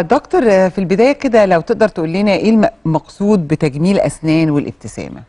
دكتور آه، في البداية كده لو تقدر تقول لنا إيه المقصود بتجميل أسنان والابتسامة؟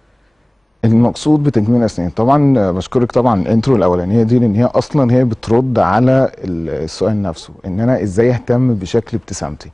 المقصود بتجميل أسنان طبعا آه، بشكرك طبعا الانترو الأولانية دي لأن هي أصلا هي بترد على السؤال نفسه إن أنا إزاي أهتم بشكل ابتسامتي.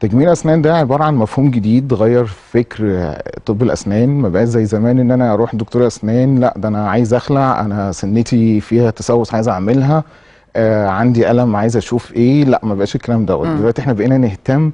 تجميل أسنان ده عبارة عن مفهوم جديد غير فكر آه، طب الأسنان ما بقاش زي زمان إن أنا أروح دكتور أسنان لأ ده أنا عايز أخلع أنا سنتي فيها تسوس عايز أعملها. آه عندي ألم عايز أشوف إيه لا ما بقاش الكلام دوت. دلوقتي إحنا بقينا نهتم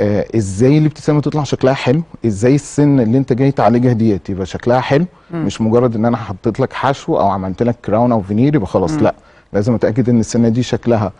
آه إزاي الابتسامه تطلع شكلها حلو إزاي السن اللي أنت جاي تعالجها ديت يبقى شكلها حلو مم. مش مجرد إن أنا حطيت لك حشو أو عملت لك crown أو فينير يبقى خلاص مم. لا لازم أتأكد إن السنة دي شكلها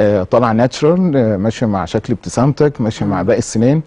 آه طالع natural آه ماشية مع شكل ابتسامتك ماشية مع. باقي السنان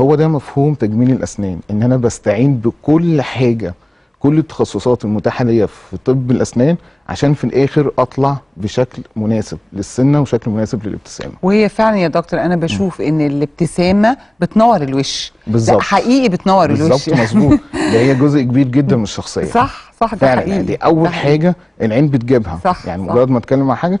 هو ده مفهوم تجميل الأسنان إن أنا بستعين بكل حاجة كل التخصصات المتاحة ليا في طب الأسنان عشان في الآخر أطلع بشكل مناسب للسنة وشكل مناسب للابتسامة. وهي فعلا يا دكتور أنا بشوف إن الابتسامة بتنور الوش. بالظبط. حقيقي بتنور الوش. بالظبط مظبوط. ده هي جزء كبير جدا من الشخصية. صح صح ده حقيقي. يعني دي أول ده. حاجة العين بتجيبها. صح، يعني. مجرد ما أتكلم مع حاجة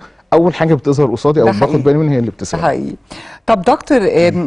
أول حاجة بتظهر قصادي أو باخد. بالي منها هي ده الابتسامه حقيقي. طب دكتور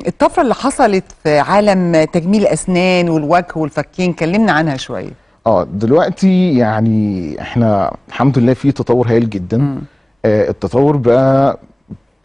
الطفرة اللي حصلت في عالم تجميل الاسنان والوجه والفكين كلمنا عنها شوية. آه دلوقتي يعني إحنا الحمد لله في تطور هائل جدا. آه التطور بقى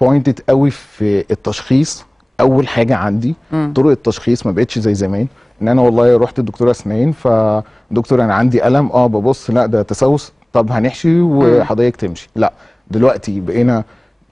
pointed قوي في التشخيص. أول حاجة عندي مم. طرق التشخيص ما بقتش زي زمان. إن أنا والله رحت الدكتور أسنان فدكتور أنا عندي الم آه ببص لأ ده تسوس طب هنحشي وحضرتك تمشي. لأ دلوقتي بقينا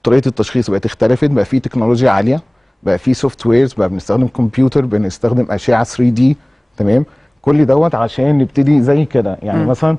طريقة التشخيص بقت اختلفت. بقى في تكنولوجيا عالية. بقى في softwares بقى بنستخدم كمبيوتر بنستخدم أشعة 3D تمام؟ كل دوت عشان نبتدي زي كده. يعني مم. مثلا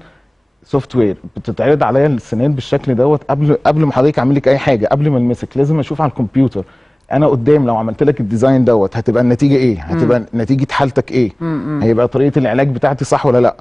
software بتتعرض عليا السنان بالشكل دوت قبل قبل ما حضرتك اعمل لك اي حاجة قبل ما المسك. لازم أشوف على الكمبيوتر. أنا قدام لو عملت لك ال design دوت هتبقى النتيجة إيه؟ هتبقى نتيجة حالتك إيه؟ مم. هيبقى طريقة العلاج بتاعتي صح ولا لأ؟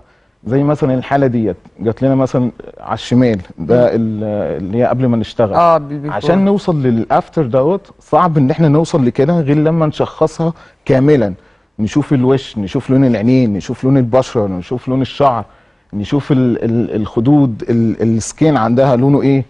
زي مثلا الحالة ديت. جات لنا مثلا على الشمال. ده ال- اللي هي قبل ما نشتغل. بال before. عشان نوصل لل after دوت صعب إن إحنا نوصل لكده غير لما نشخصها كاملا. نشوف الوش نشوف لون العينين نشوف لون البشرة نشوف لون الشعر نشوف ال ال الخدود ال السكين عندها لونه إيه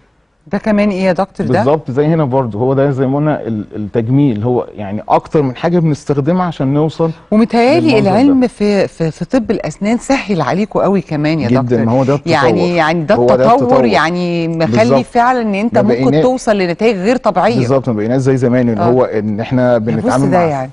ده كمان إيه يا دكتور ده بالظبط زي هنا برضو هو ده زي ما قلنا ال- التجميل هو يعني أكتر من حاجة بنستخدمها عشان نوصل ومتهيألي بالمنظر ده. العلم في, في في طب الأسنان سهل عليكم قوي كمان يا جدا دكتور ما هو ده التطور يعني يعني ده هو ده التطور التطور. يعني مخلي. فعلا إن أنت ممكن توصل لنتائج غير طبيعية بالظبط ما بقيناش زي زمان اللي آه. هو إن إحنا بنتعامل مع يعني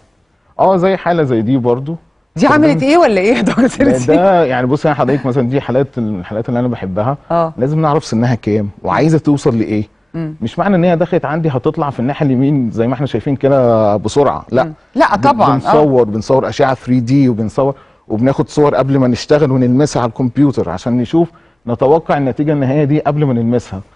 آه زي حالة زي دي برضو. دي عملت إيه ولا إيه يا دكتور ده, يعني بص يا حضرتك مثلا دي حالات الحالات اللي أنا بحبها. آه. لازم نعرف سنها كام وعايزة توصل لإيه. مم. مش معنى إن هي دخلت عندي هتطلع في الناحية اليمين زي ما إحنا شايفين كده بسرعة. لا. مم. لا طبعا. بنصور بنصور أشعة 3 دي وبنصور وبناخد صور قبل ما نشتغل ونلمسها على الكمبيوتر عشان نشوف نتوقع النتيجة النهائية دي قبل ما نلمسها.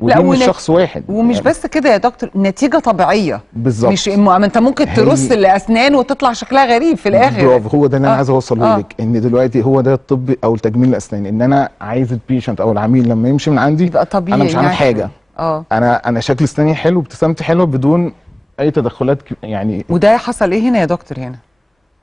ودي مش ونت- شخص واحد ومش يعني بس كده يا دكتور نتيجة طبيعية بالظبط مش ما أنت ممكن هي- ترص الاسنان وتطلع شكلها غريب في الآخر برافو هو ده اللي أنا آه. عايز اوصله آه. لك إن دلوقتي هو ده الطب أو التجميل الأسنان إن أنا عايز ال patient أو العميل لما يمشي من عندي يبقى طبيعي أنا مش عامل يعني. حاجة آه أنا أنا شكل أسناني حلو ابتسامتي حلوة بدون أي تدخلات يعني وده حصل إيه هنا يا دكتور هنا؟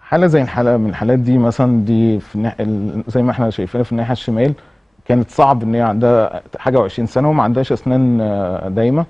حالة زي الحالة من الحالات دي مثلا دي في الناح... ال- زي ما إحنا شايفينها في الناحية الشمال كانت صعب إن هي عندها حاجة و20 سنة وما عندهاش أسنان آه، دايمة.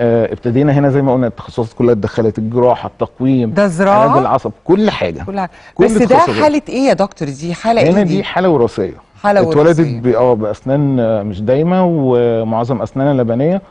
آه، ابتدينا هنا زي ما قلنا التخصصات كلها اتدخلت الجراحة التقويم ده علاج زراعه العصب كل حاجة. كل حاجة. كل بس ده. حالة إيه يا دكتور؟ دي حالة إيه هنا دي؟ دي حالة وراثية. حالة اتولدت وراثية. ب- آه بأسنان آه، مش دايمة ومعظم أسنانها لبنية.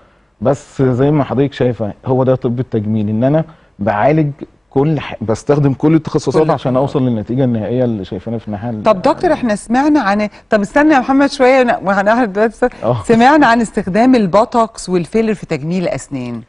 بس زي ما حضرتك شايفة هو ده طب التجميل إن أنا بعالج كل ح... بستخدم كل التخصصات كل- عشان أوصل للنتيجة النهائية اللي شايفينها في الناحيه ال- طب دكتور إحنا سمعنا عن طب استنى يا محمد شوية وهنعرض دلوقتي سمعنا عن استخدام البوتوكس والفيلر في تجميل الأسنان.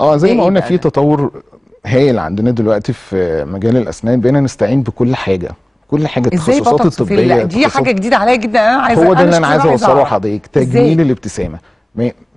آه زي إيه ما قلنا بقى في؟ تطور هايل عندنا دلوقتي في مجال الأسنان بقينا نستعين بكل حاجة كل حاجة التخصصات الطبية دي حاجة جديدة عليا جدا. أنا عايزه هو ده اللي أنا عايز أوصله. لحضرتك؟ تجميل الابتسامة.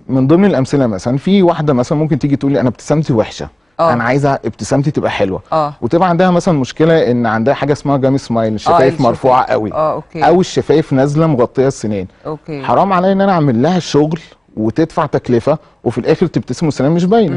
من ضمن الأمثلة مثلا في واحدة مثلا ممكن تيجي تقول لي أنا ابتسامتي وحشة. آه. أنا عايزة ابتسامتي تبقى حلوة. آه. وتبقى عندها مثلا مشكلة إن عندها حاجة اسمها gummy smile الشفايف الشفايف. مرفوعة قوي. آه okay. أو الشفايف نازلة مغطية السنان okay. حرام عليا إن أنا أعمل لها شغل وتدفع تكلفة وفي الآخر تبتسم والسنان مش باينة.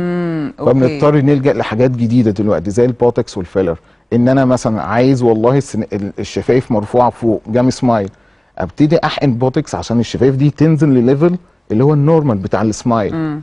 فبنضطر نلجأ لحاجات جديدة دلوقتي زي البوتكس والفيلر. إن أنا مثلا عايز والله السن... ال- الشفايف مرفوعة فوق gummy smile. أبتدي أحقن بوتكس عشان الشفايف دي تنزل لل level اللي هو ال normal بتاع السمايل. مم.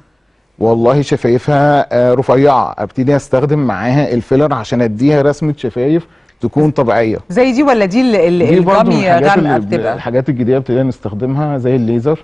والله شفايفها آه، رفيعة. أبتدي أستخدم معاها الفيلر عشان أديها رسمة شفايف تكون طبيعية. زي دي ولا دي ال- ال- دي برضو من ال gummy الحاجات غامقه اللي بتبقى؟ الحاجات الجديدة ابتدينا نستخدمها زي الليزر.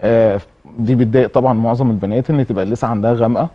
آه، دي بتضايق طبعا معظم البنات إن تبقى اللثه عندها غامقة.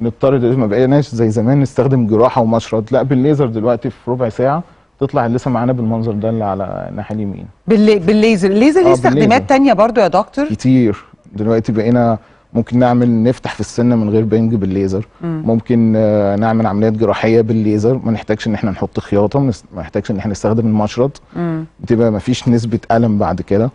نضطر دلوقتي ما بقيناش زي زمان نستخدم جراحة ومشرط. لا بالليزر دلوقتي في ربع ساعة تطلع اللثه معانا بالمنظر ده اللي على الناحية اليمين. باللي- بالليزر. الليزر ليه آه، استخدامات بالليزر. تانية برضو يا دكتور؟ كتير. دلوقتي بقينا ممكن نعمل نفتح في السن من غير بنج بالليزر. ممكن آه، نعمل عمليات جراحية بالليزر. ما نحتاجش إن إحنا نحط خياطة ما نحتاجش إن إحنا نستخدم المشرط. مم. بتبقى ما فيش نسبة ألم بعد كده.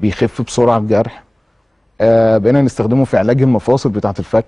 بيخف بسرعة الجرح آه، بقينا نستخدمه في علاج المفاصل بتاعة الفك.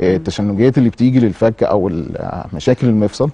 آه، التشنجات اللي بتيجي للفك أو آه، مشاكل المفصل.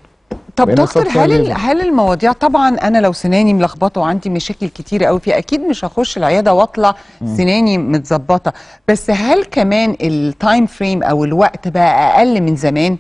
طب دكتور هل ال-. هل المواضيع طبعا أنا لو سناني ملخبطة وعندي مشاكل كتيرة قوي فيها أكيد مش هخش العيادة واطلع سناني متظبطة. بس هل كمان ال time frame أو الوقت بقى أقل من زمان؟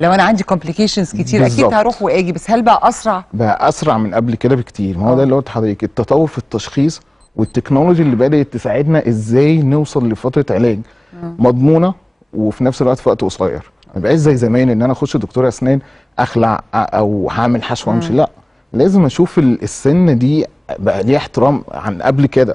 لو أنا عندي complications كتير أكيد بالظبط. هروح وآجي بس هل بقى أسرع؟ بقى أسرع من قبل كده بكتير. ما هو آه. ده اللي قلت لحضرتك التطور في التشخيص والتكنولوجي اللي بدأت تساعدنا إزاي نوصل لفترة علاج مضمونة وفي نفس الوقت في وقت قصير. ما بقاش زي زمان إن أنا أخش دكتور أسنان أخلع أو هعمل حشو وأمشي. لا لازم أشوف ال- السن دي بقى ليها احترام عن قبل كده.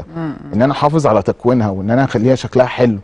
إن أنا أحافظ على تكوينها وإن أنا أخليها شكلها حلو.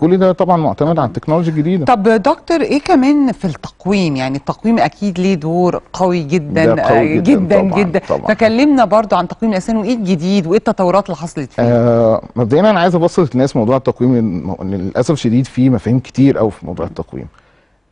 كل ده طبعا معتمد على التكنولوجيا الجديدة. طب دكتور إيه كمان في التقويم؟ يعني التقويم أكيد ليه دور قوي جدا قوي آه، جداً جدا, طبعاً، جدا. طبعاً. فكلمنا برضو عن تقويم الأسنان وإيه الجديد وإيه التطورات اللي حصلت فيه. آه مبدئيا أنا عايز أبسط للناس موضوع التقويم للأسف شديد فيه مفاهيم كتير قوي في موضوع التقويم.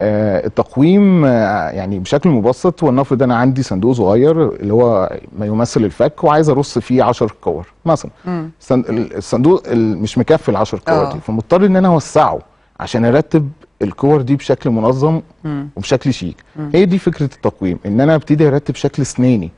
التقويم آه يعني بشكل مبسط هو نفرض أنا عندي صندوق صغير اللي هو ما يمثل الفك وعايز أرص فيه 10 كور مثلا مم. الصن- الصندوق ال- مش مكفي ال 10 كور آه. دي فمضطر إن أنا أوسعه عشان أرتب الكور دي بشكل منظم مم. وبشكل شيك هي دي فكرة التقويم إن أنا أبتدي أرتب شكل اسناني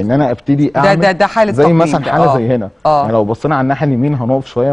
إن أنا أبتدي ده أعمل ده ده حالة زي مثلا ده. حالة آه. زي هنا آه. يعني لو بصينا على الناحية اليمين هنقف شوية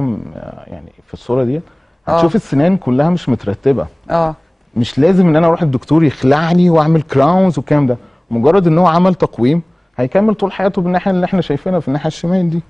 يعني في الصورة دي هتشوف آه. السنان كلها مش مترتبة آه مش لازم إن أنا أروح الدكتور يخلعني وأعمل كراونز والكلام ده. مجرد إن هو عمل تقويم هيكمل طول حياته بالناحية اللي إحنا شايفينها في الناحية الشمال دي.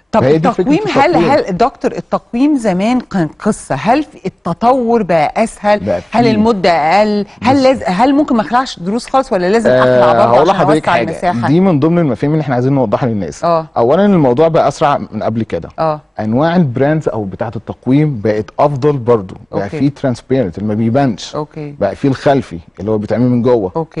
طب التقويم هل. هل دكتور التقويم زمان كان قصة. هل في التطور بقى أسهل؟ بقى هل. المدة أقل؟ هل لازم هل ممكن ما أخلعش دروس خالص ولا لازم اخلع آه برضه هقول عشان لحضرتك حاجة. المساحة؟ دي من ضمن المفاهيم اللي إحنا عايزين نوضحها للناس. آه. اولا الموضوع بقى أسرع من قبل كده. آه. أنواع ال brands أو بتاعة التقويم بقت أفضل برضو. بقى okay. في transparent اللي ما بيبانش. okay. بقى في الخلفي اللي هو بيتعمل من جوه. okay.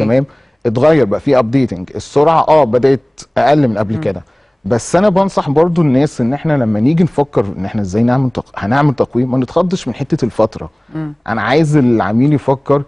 تمام؟ اتغير بقى في updating السرعة آه بدأت أقل من قبل كده. بس أنا بنصح برضو الناس ان إحنا لما نيجي نفكر ان إحنا إزاي نعمل تق... هنعمل تقويم ما نتخضش من حتة الفترة. مم. أنا عايز العميل يفكر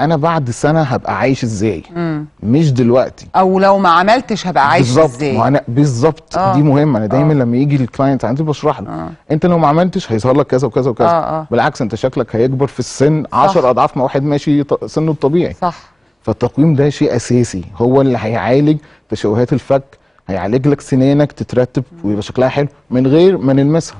أنا بعد سنة هبقى عايش إزاي؟ مم. مش دلوقتي. أو لو ما عملتش هبقى عايش بالظبط. إزاي؟ أنا بالظبط. آه. دي مهمة. أنا دايما آه. لما يجي الكلاينت عندي بشرح له. آه. أنت لو ما عملتش هيظهر لك كذا وكذا وكذا. آه، آه. بالعكس أنت شكلك هيكبر في السن 10 أضعاف ما واحد ماشي سنه الطبيعي. صح. فالتقويم ده شيء أساسي. هو اللي هيعالج تشوهات الفك هيعالج لك سنانك تترتب ويبقى شكلها حلو من غير ما نلمسها.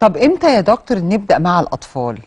طب إمتى يا دكتور نبدأ مع الأطفال؟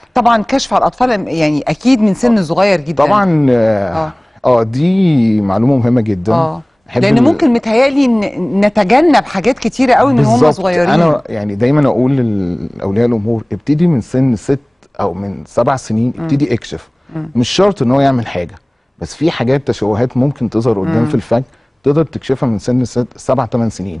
طبعا كشف على الأطفال يعني أكيد من سن صغير جدا. طبعا آه, آه. آه دي معلومة مهمة جدا. أحب لأن ممكن متهيألي نتجنب حاجات كتيرة قوي من هم. صغيرين. أنا يعني دايما أقول لأولياء الأمور ابتدي من سن ست أو من سبع سنين ابتدي اكشف. مش شرط إن هو يعمل حاجة بس في حاجات تشوهات ممكن تظهر قدام في الفك تقدر تكشفها من سن سبع ثمان سنين.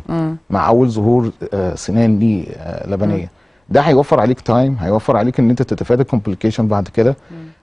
مم. مع أول ظهور آه، سنان ليه آه، لبنيه ده هيوفر عليك time هيوفر عليك إن أنت تتفادى complication بعد كده.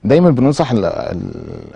دايما بننصح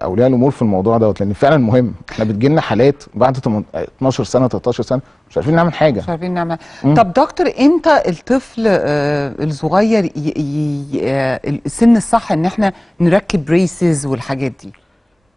أولياء الأمور في الموضوع دوت لأن فعلا مهم. إحنا بتجيلنا حالات بعد 8 12 سنة 13 سنة مش عارفين نعمل حاجة. مش عارفين نعمل طب دكتور إمتى الطفل آه الصغير ي... ي... آه السن الصح إن إحنا نركب braces والحاجات دي؟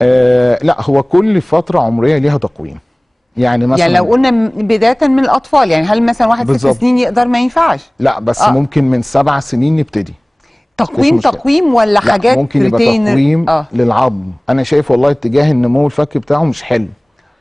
آه لا هو كل فترة عمرية ليها تقويم. يعني مثلا يعني لو قلنا بداية من الأطفال يعني هل مثلا واحد ست. سنين يقدر ما ينفعش؟ لا بس آه. آه. ممكن من سبع سنين نبتدي. تقويم. تقويم ولا لا حاجات ممكن يبقى؟ تقويم آه. للعظم. أنا شايف والله اتجاه النمو الفكي بتاعه مش حلو.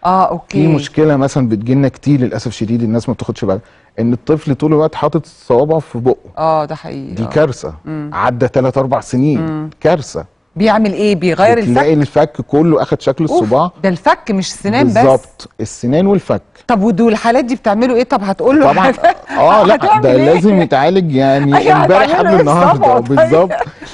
آه أوكي. في مشكلة مثلا بتجيلنا كتير للأسف شديد الناس ما بتاخدش بالها. إن الطفل طول الوقت حاطط صوابعه في بقه. آه ده حقيقي. دي آه. كارثة. عدى 3 4 سنين. كارثة. بيعمل إيه؟ بيغير الفك؟ الفك كله أخد شكل الصباع. ده الفك مش السنان بس. بالظبط السنان والفك. طب ودول الحالات دي بتعملوا إيه؟ طب هتقول له طبعا آه لا ده إيه؟ لازم يتعالج يعني أيوة، امبارح قبل إيه النهارده. طيب؟ بالظبط.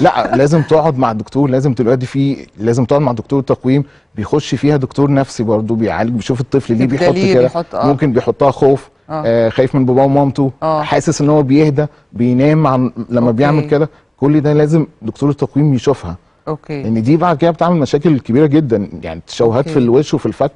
لا لازم تقعد مع الدكتور لازم دلوقتي في لازم تقعد مع دكتور التقويم بيخش فيها دكتور نفسي برضه بيعالج. بيشوف الطفل ليه بيحط كده. آه. ممكن بيحطها خوف آه. آه خايف من باباه ومامته. آه. حاسس إن هو بيهدى بينام عن لما أوكي. بيعمل كده. كل ده لازم دكتور التقويم يشوفها. أوكي لأن دي بعد كده بتعمل مشاكل كبيرة جدا يعني تشوهات. في الوش وفي الفك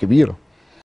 كبيرة